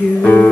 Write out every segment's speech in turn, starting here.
you.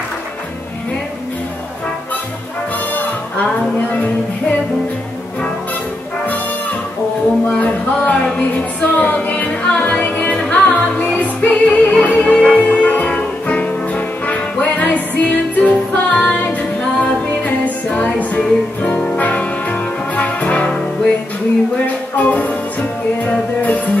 when we were all together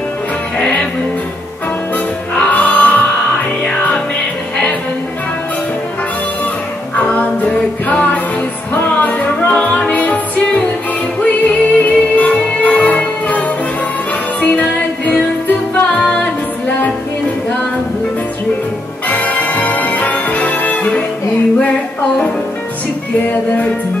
together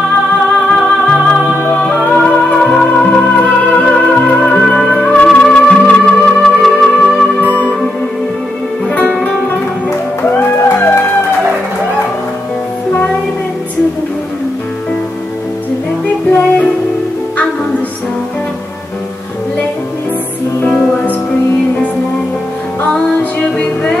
I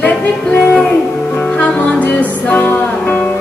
let me play, I'm on the side.